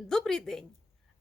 Добрий день!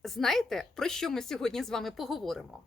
Знаєте, про що ми сьогодні з вами поговоримо?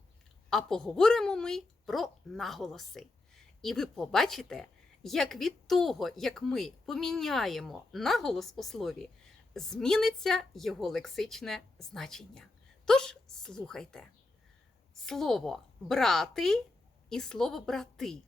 А поговоримо ми про наголоси. І ви побачите, як від того, як ми поміняємо наголос у слові, зміниться його лексичне значення. Тож слухайте. Слово брати і слово брати.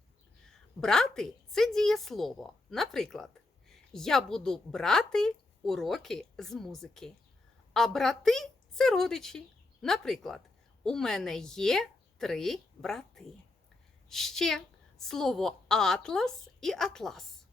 Брати це дієслово. Наприклад, я буду брати уроки з музики. А брати це родичі. Наприклад, у мене є три брати. Ще слово атлас і атлас.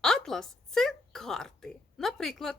Атлас це карти. Наприклад,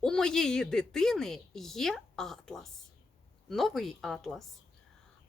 у моєї дитини є атлас, новий атлас.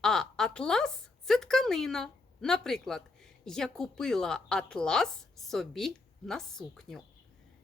А атлас це тканина. Наприклад, я купила атлас собі на сукню.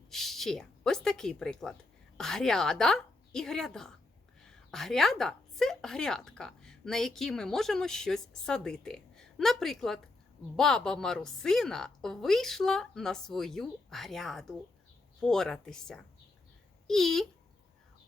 Ще ось такий приклад: гряда і гряда. Гряда це грядка, на якій ми можемо щось садити. Наприклад, баба Марусина вийшла на свою гряду поратися. І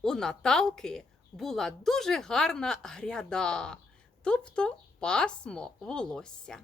у Наталки була дуже гарна гряда, тобто пасмо волосся.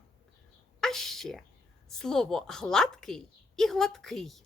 А ще слово гладкий і гладкий.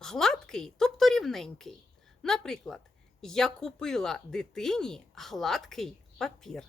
Гладкий, тобто рівненький. Наприклад, я купила дитині гладкий папір.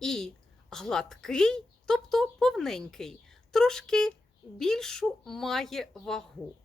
І гладкий, тобто повненький, трошки більшу має вагу.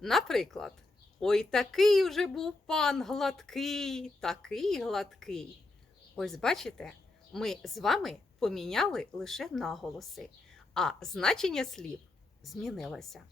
Наприклад, ой, такий вже був пан гладкий, такий гладкий. Ось бачите, ми з вами поміняли лише наголоси, а значення слів змінилося.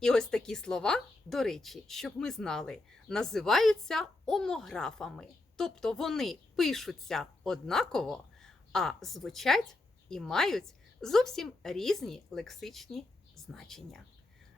І ось такі слова, до речі, щоб ми знали, називаються омографами. Тобто вони пишуться однаково, а звучать і мають зовсім різні лексичні значення.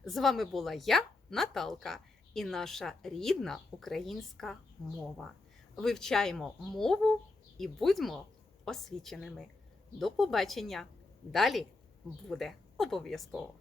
З вами була я, Наталка, і наша рідна українська мова. Вивчаємо мову і будьмо освіченими. До побачення! Далі буде обов'язково!